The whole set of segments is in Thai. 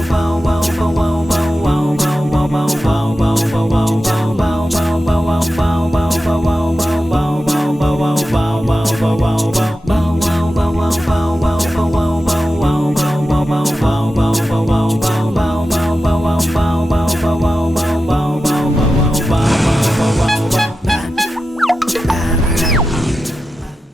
อั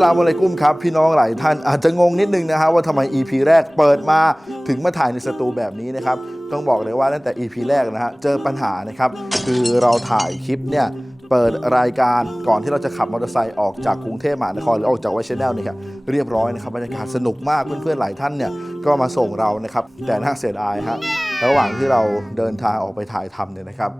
สลามุอะลัยกุ้มครับ พี่น้องหลายท่านอาจจะงงนิดนึงนะฮะว่าทำไม EP แรกเปิดมาถึงมาถ่ายในสตูแบบนี้นะครับ ต้องบอกเลยว่าตั้งแต่ EP แรกนะฮะเจอปัญหานะครับ คือเราถ่ายคลิปเนี่ยเปิดรายการก่อนที่เราจะขับมอเตอร์ไซค์ออกจากกรุงเทพมหานครหรือออกจากไวชแนลเนี่ยครับเรียบร้อยนะครับบรรยากาศสนุกมากเพื่อนๆหลายท่านเนี่ยก็มาส่งเรานะครับแต่น่าเสียดายฮะระหว่างที่เราเดินทางออกไปถ่ายทำเนี่ยนะครับ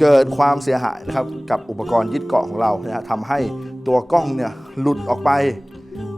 เกิดความเสียหายนะครับกับอุปกรณ์ยึดเกาะของเรานะฮะทำให้ ตัวกล้องเนี่ยหลุดออกไป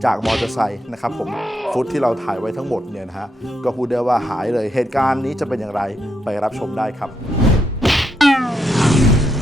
จากมอเตอร์ไซค์นะครับผมฟุตที่เราถ่ายไว้ทั้งหมดเนี่ยนะฮะก็พูดได้ว่าหายเลยเหตุการณ์นี้จะเป็นอย่างไรไปรับชมได้ครับ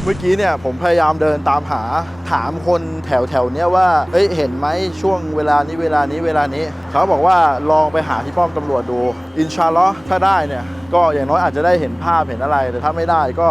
เมื่อกี้เนี่ยผมพยายามเดินตามหาถามคนแถวแถวเนี้ยว่าเอ้ยเห็นไหมช่วงเวลานี้เวลานี้เวลานี้ เขาบอกว่าลองไปหาที่ป้อมตำรวจดู อินชาลอถ้าได้เนี่ยก็อย่างน้อยอาจจะได้เห็นภาพเห็นอะไร แต่ถ้าไม่ได้ก็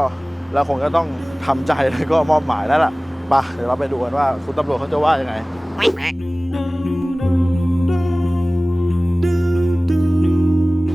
เราคงจะต้องทำใจแล้วก็มอบหมายแล้วล่ะ ปะเดี๋ยวเราไปดูกันว่าคุณตำรวจเขาจะว่ายังไง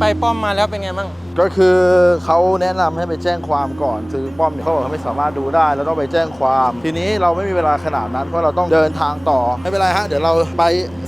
ไปป้อมมาแล้วเป็นไงบ้างก็คือเขาแนะนำให้ไปแจ้งความก่อนคือป้อมเนี่ยเขาบอกเขาไม่สามารถดูได้เราต้องไปแจ้งความ ทีนี้เราไม่มีเวลาขนาดนั้นเพราะเราต้องเดินทางต่อไม่เป็นไรฮะเดี๋ยวเราไป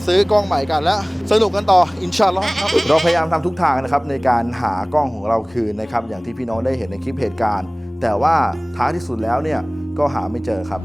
ซื้อกล้องใหม่กันแล้วสนุกกันต่ออินชาอัลลอฮ์ครับเราพยายามทำทุกทางนะครับในการหากล้องของเราคืนนะครับอย่างที่พี่น้องได้เห็นในคลิปเหตุการณ์ แต่ว่าท้ายที่สุดแล้วเนี่ย ก็หาไม่เจอครับ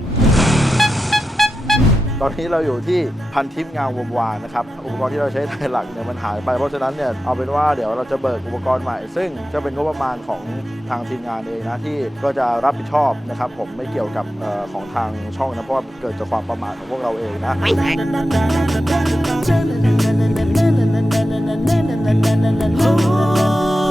ตอนนี้เราอยู่ที่พันทิพย์งามวงวานนะครับอุปกรณ์ที่เราใช้ถ่ายหลักเนี่ยมันหายไปเพราะฉะนั้นเนี่ยเอาเป็นว่าเดี๋ยวเราจะเบิกอุปกรณ์ใหม่ ซึ่งจะเป็นงบประมาณของทางทีมงานเองนะที่ก็จะรับผิดชอบนะครับ ผมไม่เกี่ยวกับออของทางช่องนะเพราะว่าเกิดจากความประมาทของพวกเราเองนะ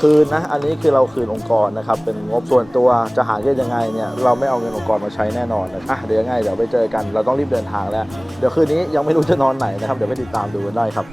คืนนะอันนี้คือเราคืนองค์กรนะครับเป็นงบส่วนตัวจะหาได้ยังไงเนี่ยเราไม่เอาเงินองค์กรมาใช้แน่นอนนะอะเดี๋ยวยังไงเดี๋ยวไปเจอกันเราต้องรีบเดินทางแล้ว เดี๋ยวคืนนี้ยังไม่รู้จะนอนไหนนะครับเดี๋ยวไปติดตามดูกันได้ครับ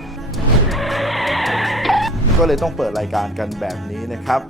ก็เลยต้องเปิดรายการกันแบบนี้นะครับ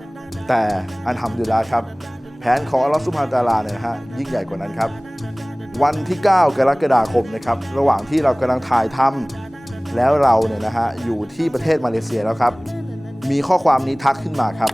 แต่อันทำอยู่แล้วครับ แผนของอัลลอฮฺซุบฮานะตะอาลาเนี่ยนะฮะยิ่งใหญ่กว่านั้นครับ วันที่ 9 กรกฎาคมนะครับระหว่างที่เรากำลังถ่ายทำแล้วเราเนี่ยนะฮะอยู่ที่ประเทศมาเลเซียแล้วครับ มีข้อความนี้ทักขึ้นมาครับ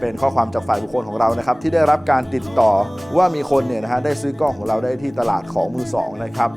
เป็นข้อความจากฝ่ายบุคคลของเรานะครับ ที่ได้รับการติดต่อว่ามีคนเนี่ยนะฮะได้ซื้อกล้องของเราได้ที่ตลาดของมือสองนะครับ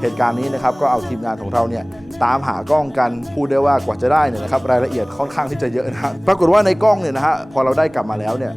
เหตุการณ์นี้นะครับก็เอาทีมงานของเราเนี่ยตามหากล้องกันพูดได้ว่ากว่าจะได้เนี่ยนะครับรายละเอียดค่อนข้างที่จะเยอะนะฮะปรากฏว่าในกล้องเนี่ยนะฮะพอเราได้กลับมาแล้วเนี่ย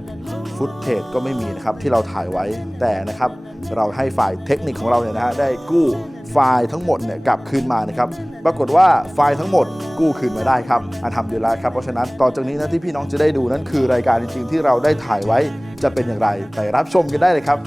ฟุตเทจก็ไม่มีนะครับที่เราถ่ายไว้แต่นะครับเราให้ฝ่ายเทคนิคของเราเนี่ยนะฮะได้กู้ ไฟล์ทั้งหมดเนี่ยกลับคืนมานะครับ ปรากฏว่าไฟล์ทั้งหมดกู้คืนมาได้ครับอาทำอยู่แล้วครับ เพราะฉะนั้นต่อจากนี้นะที่พี่น้องจะได้ดูนั่นคือรายการจริงๆ ที่เราได้ถ่ายไว้จะเป็นอย่างไรไปรับชมกันได้เลยครับ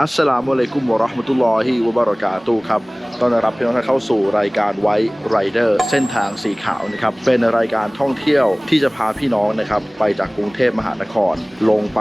อัสสลามุอะลัยกุมวะเราะห์มะตุลลอฮิวะบะเราะกาตุฮ์ครับ ต้อนรับพี่น้องท่านเข้าสู่รายการไว้ไรเดอร์เส้นทางสีขาวนะครับเป็นรายการท่องเที่ยวที่จะพาพี่น้องนะครับไปจากกรุงเทพมหานคร ลงไป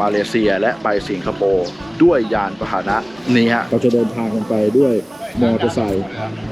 มาเลเซียและไปสิงคโปร์ด้วยยานพาหนะนี่ฮะเราจะเดินทางกันไปด้วย มอเตอร์ไซค์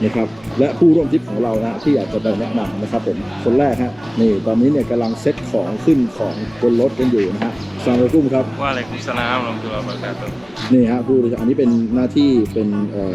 นะครับและผู้ร่วมทริปของเรานะที่อยากจะไปแนะนำนะครับผมคนแรกฮะนี่ตอนนี้เนี่ยกำลังเซ็ตของขึ้นของบนรถกันอยู่นะฮะสลามอะลัยกุมครับว่าอะไรกุสลามลองดูเราประกาศตัวนี่ฮะผู้อันนี้เป็นหน้าที่เป็น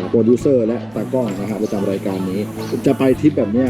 โปรดิวเซอร์และตากล้องนะฮะประจำรายการนี้ จะไปทริปแบบเนี้ย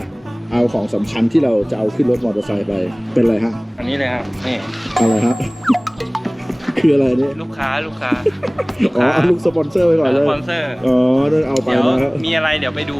เอาของสำคัญที่เราจะเอาขึ้นรถมอเตอร์ไซค์ไปเป็นอะไรฮะอันนี้เลยครับนี่อะไรฮะ คืออะไรเนี่ยลูกค้าลูกค้าอ๋อเอาลูกสปอนเซอร์ไว้ก่อนเลสยปอนเซอร์อ๋อนั่นเอาไปเดี๋ยวนะครับ มีอะไรเดี๋ยวไปดู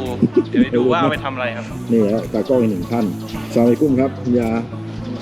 เดี๋ยวไปดูว่าเอาไปทำอะไรครับนี่ฮะตากล้องอีกหนึ่งท่านสลามอะลัยกุ้มครับคุณยา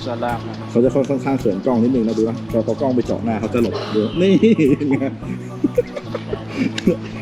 สลามเขาจะค่อนข้างเขินกล้องนิดนึงนะดูนะพอเขากล้องไปเจาะหน้าเขาจะหลบดูนี่ไง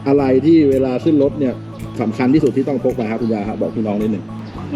อะไรที่เวลาขึ้นรถเนี่ยสำคัญที่สุดที่ต้องพกไปครับคุณยาครับบอกพี่น้องนิดหนึ่ง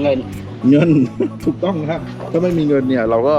เงินเงิน ถูกต้องนะครับถ้าไม่มีเงินเนี่ย เราก็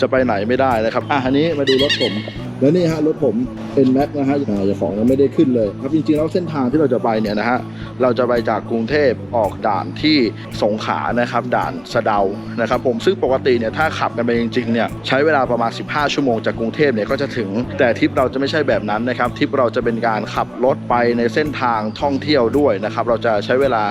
จะไปไหนไม่ได้นะครับอะอันนี้มาดูรถผม แล้วนี่ฮะรถผมเป็นแม็กนะฮะอ่าอย่าของยังไม่ได้ขึ้นเลยครับจริงๆแล้วเส้นทางที่เราจะไปเนี่ยนะฮะเราจะไปจากกรุงเทพออกด่านที่สงขลานะครับ ด่านสะเดานะครับผมซึ่งปกติเนี่ยถ้าขับกันไปจริงๆเนี่ยใช้เวลาประมาณ 15 ชั่วโมงจากกรุงเทพเนี่ยก็จะถึง แต่ทริปเราจะไม่ใช่แบบนั้นนะครับทริปเราจะเป็นการขับรถไปในเส้นทางท่องเที่ยวด้วยนะครับเราจะใช้เวลา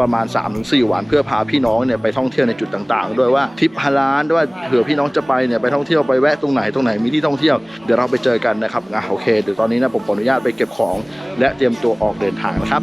ประมาณ 3-4 วัน เพื่อพาพี่น้องเนี่ยไปท่องเที่ยวในจุดต่างๆ ด้วยว่าทริปฮาลานด้วยเผื่อพี่น้องจะไปเนี่ยไปท่องเที่ยวไปแวะตรงไหนตรงไหนมีที่ท่องเที่ยวเดี๋ยวเราไปเจอกันนะครับอะโอเคเดี๋ยวตอนนี้นะผมขออนุญาตไปเก็บของ และเตรียมตัวออกเดินทางนะครับ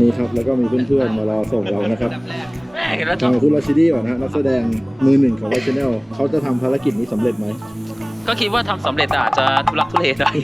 นี่ครับแล้วก็มีเพื่อนๆมารอส่งเรานะครับแล้วทางคุณราชิดีก่อนนะฮะนักแสดงมือหนึ่งของวัชแนลเขาจะทำภารกิจนี้สำเร็จไหม ก็คิดว่าทำสำเร็จแต่อาจจะทุลักทุเลหน่อย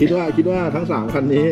คิดว่าคิดว่าทั้งสามคันนี้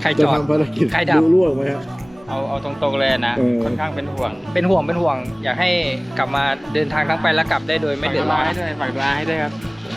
ใครจจะอด ทำภารกิจใครดับ รู้ล่วงไหมครับเอาเอาตรงๆเลยนะ เออ ค่อนข้างเป็นห่วงเป็นห่วงเป็นห่วง อยากให้กลับมาเดินทางทั้งไปและกลับได้โดยไม่เดือดร้อนให้ด้วยฝากดูอาให้ด้วยครับ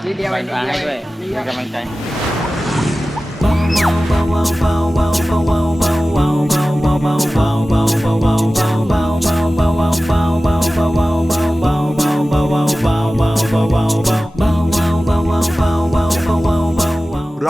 นิดเดียวฝากดูอาให้ด้วยนิเป็นเดียวกำลังใจ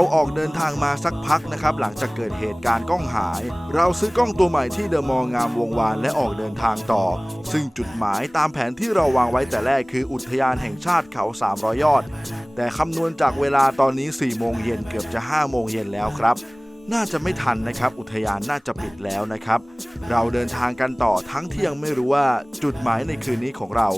เราออกเดินทางมาสักพักนะครับ หลังจากเกิดเหตุการณ์กล้องหาย เราซื้อกล้องตัวใหม่ที่เดอะมอลล์งามวงวานและออกเดินทางต่อ ซึ่งจุดหมายตามแผนที่เราวางไว้แต่แรกคืออุทยานแห่งชาติเขา 300 ยอด แต่คำนวณจากเวลาตอนนี้ 4 โมงเย็นเกือบจะ 5 โมงเย็นแล้วครับน่าจะไม่ทันนะครับ อุทยานน่าจะปิดแล้วนะครับ เราเดินทางกันต่อทั้งที่ยังไม่รู้ว่าจุดหมายในคืนนี้ของเรา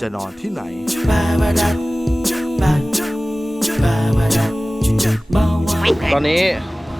จะนอนที่ไหน ตอนนี้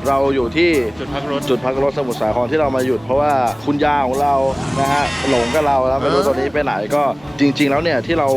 เราอยู่ที่จุดพักรถจุดพักรถสมุทรสาครที่เรามาหยุดเพราะว่าคุณยาของเรานะฮะหลงกับเราแล้วไม่รู้ตอนนี้ไปไหนก็จริง ๆ แล้วเนี่ยที่เรา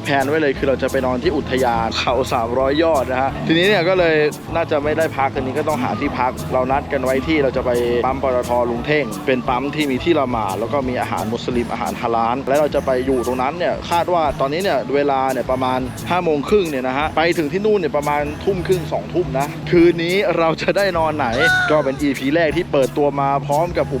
แพลนไว้เลยคือเราจะไปนอนที่อุทยานเขา300 ยอดนะฮะทีนี้เนี่ยก็เลยน่าจะไม่ได้พักคืนนี้ก็ต้องหาที่พัก เรานัดกันไว้ที่เราจะไปปั๊มปตทลุงเท่ง เป็นปั๊มที่มีที่ละหมาดแล้วก็มีอาหารมุสลิมอาหารฮาลาลและเราจะไปอยู่ตรงนั้นเนี่ยคาดว่าตอนนี้เนี่ยเวลาเนี่ยประมาณ5้าโมงครึ่งเนี่ยนะฮะไปถึงที่นู่นเนี่ยประมาณทุ่มครึ่งสองทุ่มนะคืนนี้เราจะได้นอนไหนก็เป็น EP แรกที่เปิดตัวมาพร้อมกับอุ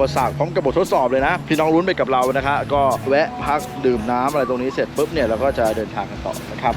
ปสรรคพร้อมกับบททดสอบเลยนะ พี่น้องรุ้นไปกับเรานะคะก็แวะพักดื่มน้ำอะไรตรงนี้เสร็จปุ๊บเนี่ยเราก็จะเดินทางกันต่อนะครับ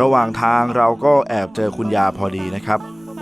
ระหว่างทางเราก็แอบเจอคุณยาพอดีนะครับ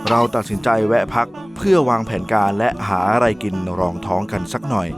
เราตัดสินใจแวะพักเพื่อวางแผนการและหาอะไรกินรองท้องกันสักหน่อย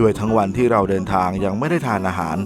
ด้วยทั้งวันที่เราเดินทางยังไม่ได้ทานอาหาร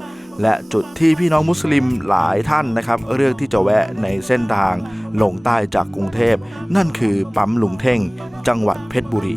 และจุดที่พี่น้องมุสลิมหลายท่านนะครับเลือกที่จะแวะในเส้นทางลงใต้จากกรุงเทพ นั่นคือปั๊มลุงเท่ง จังหวัดเพชรบุรี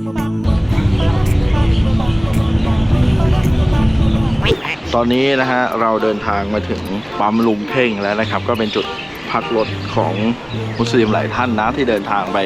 ตอนนี้นะฮะเราเดินทางมาถึงปั๊มลุงเพ่งแล้วนะครับ ก็เป็นจุดพักรถของมุสลิมหลายท่านนะที่เดินทางไป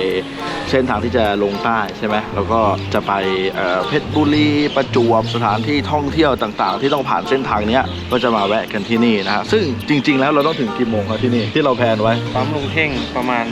เส้นทางที่จะลงใต้ใช่ไหมแล้วก็จะไปเอ่อเพชรบุรีประจวบสถานที่ท่องเที่ยวต่างๆ ที่ต้องผ่านเส้นทางเนี้ยก็จะมาแวะกันที่นี่นะฮะซึ่งจริง ๆ แล้วเราต้องถึงกี่โมงครับที่นี่ที่เราแพลนไว้ปั๊มลุงเท่งประมาณ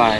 บ่าย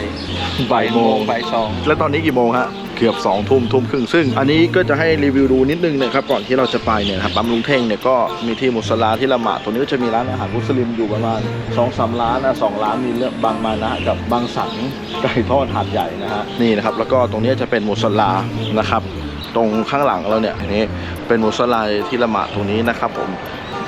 บ่ายโมงบ่ายสองแล้วตอนนี้กี่โมงฮะเกือบ2องทุ่มทุ่มครึ่งซึ่ง อันนี้ก็จะให้รีวิวดูนิดนึงนะครับก่อนที่เราจะไปเนี่ยนะครับปั๊มลุงเท่งเนี่ยก็มีที่มุสลาที่ละหมาดตรงนี้ก็จะมีร้านอาหารมุสลิมอยู่ประมาณ2อสร้านนะสองร้านมีเรื่องบางมานะกับบางสันไก่ทอดหาดใหญ่นะฮะนี่นะครับแล้วก็ตรงนี้จะเป็นมุสลานะครับตรงข้างหลังเราเนี่ยอันนี้เป็นมุสลาที่ละหมาดตรงนี้นะครับผม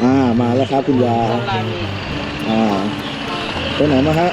อ่ามาแล้วครับคุณยาอ่าไปไหนมาฮะ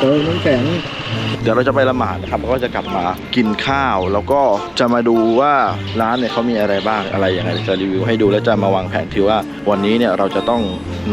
เออน้ำแข็ง เดี๋ยวเราจะไปละหมาดนะครับแล้วก็จะกลับมากินข้าว แล้วก็จะมาดูว่าร้านเนี่ยเขามีอะไรบ้างอะไรยังไงจะรีวิวให้ดูแล้วจะมาวางแผนที่ว่า วันนี้เนี่ยเราจะต้อง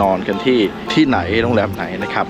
นอนกันที่ที่ไหนโรงแรมไหนนะครับ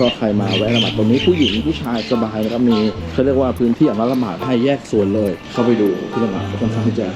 ก็ใครมาแวะละหมาดตรงนี้ผู้หญิงผู้ชายสบายนะครับมีเขาเรียกว่าพื้นที่อ่านละหมาดให้แยกส่วนเลย เข้าไปดูที่ละหมาดค่อนข้างที่จะ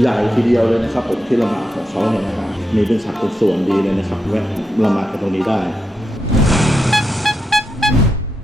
ใหญ่ทีเดียวเลยนะครับผมที่ละหมาดของเขาเนี่ยนะครับมีเป็นสัดเป็นส่วนดีเลยนะครับแวะละหมาดกันตรงนี้ได้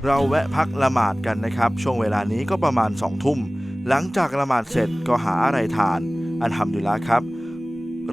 เราแวะพักละหมาดกันนะครับ ช่วงเวลานี้ก็ประมาณ2องทุ่ม หลังจากละหมาดเสร็จก็หาอะไรทาน อันทำดุลิลละครับ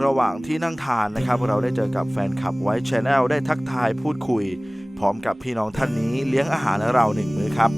ระหว่างที่นั่งทานนะครับ เราได้เจอกับแฟนคลับไว้ชแนลได้ทักทายพูดคุย พร้อมกับพี่น้องท่านนี้เลี้ยงอาหารเราหนึ่งมื้อครับ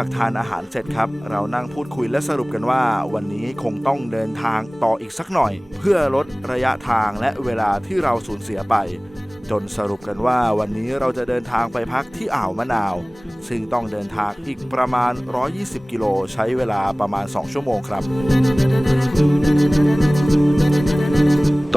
จากทานอาหารเสร็จครับ เรานั่งพูดคุยและสรุปกันว่า วันนี้คงต้องเดินทางต่ออีกสักหน่อย เพื่อลดระยะทางและเวลาที่เราสูญเสียไป จนสรุปกันว่าวันนี้เราจะเดินทางไปพักที่อ่าวมะนาว ซึ่งต้องเดินทางอีกประมาณ 120 กิโลใช้เวลาประมาณ 2 ชั่วโมงครับ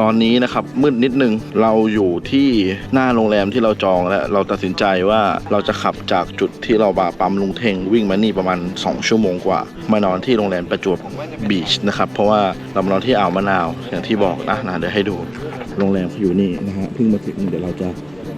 ตอนนี้นะครับมืดนิดนึงเราอยู่ที่หน้าโรงแรมที่เราจองแล้วเราตัดสินใจว่าเราจะขับจากจุดที่เรามาปั๊มลุงเทงวิ่งมานี่ประมาณ 2 ชั่วโมงกว่า มานอนที่โรงแรมประจวบบีชนะครับเพราะว่าเรามานอนที่อ่าวมะนาวอย่างที่บอกนะนะเดี๋ยวให้ดูโรงแรมเขาอยู่นี่นะฮะเพิ่งมาถึงเดี๋ยวเราจะ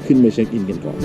ขึ้นไปเช็คอินกันก่อน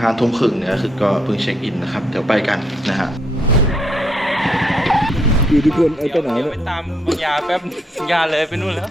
ห้าทุ่มครึ่งเนี่ยก็คือก็เพิ่งเช็คอินนะครับ เดี๋ยวไปกันนะฮะอยู่ทุกคนไอ้ไปไหนเดี๋ยวเนี่ย ไปตามบางยาแป๊บยาเลยไปนู่นแล้ว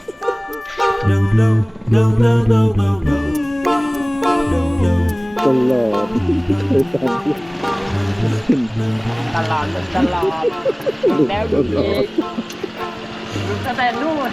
ตลอดเคยฟังตลอดตลอดแล้วดูอีกดูตั้งแต่นู่น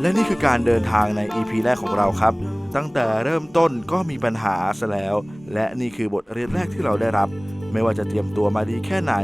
และนี่คือการเดินทางใน EP แรกของเราครับ ตั้งแต่เริ่มต้นก็มีปัญหาซะแล้ว และนี่คือบทเรียนแรกที่เราได้รับ ไม่ว่าจะเตรียมตัวมาดีแค่ไหน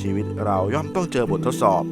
ชีวิตเราย่อมต้องเจอบททดสอบ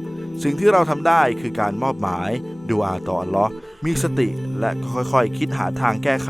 สิ่งที่เราทำได้คือการมอบหมายดูอาต่ออัลเลอฮ์มีสติและค่อยๆ คิดหาทางแก้ไข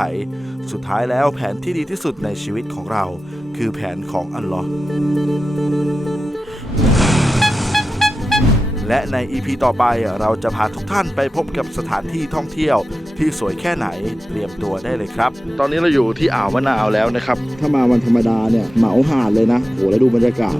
สุดท้ายแล้วแผนที่ดีที่สุดในชีวิตของเรา คือแผนของอัลลอฮ์ และใน EP ต่อไปเราจะพาทุกท่านไปพบกับสถานที่ท่องเที่ยวที่สวยแค่ไหนเตรียมตัวได้เลยครับ ตอนนี้เราอยู่ที่อ่าวมะนาวแล้วนะครับ ถ้ามาวันธรรมดาเนี่ยเหมาหาดเลยนะโหแล้วดูบรรยากาศ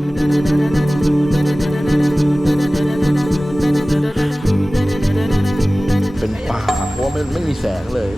เป็นป่าเพราะว่าไม่ไม่มีแสงเลย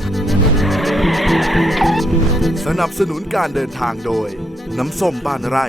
สนับสนุนการเดินทางโดย น้ำส้มบ้านไร่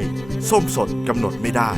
ส้มสดกำหนดไม่ได้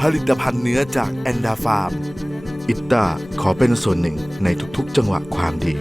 ผลิตภัณฑ์เนื้อจากแอนดาฟาร์ม อิตตาขอเป็นส่วนหนึ่งในทุกๆ จังหวะความดี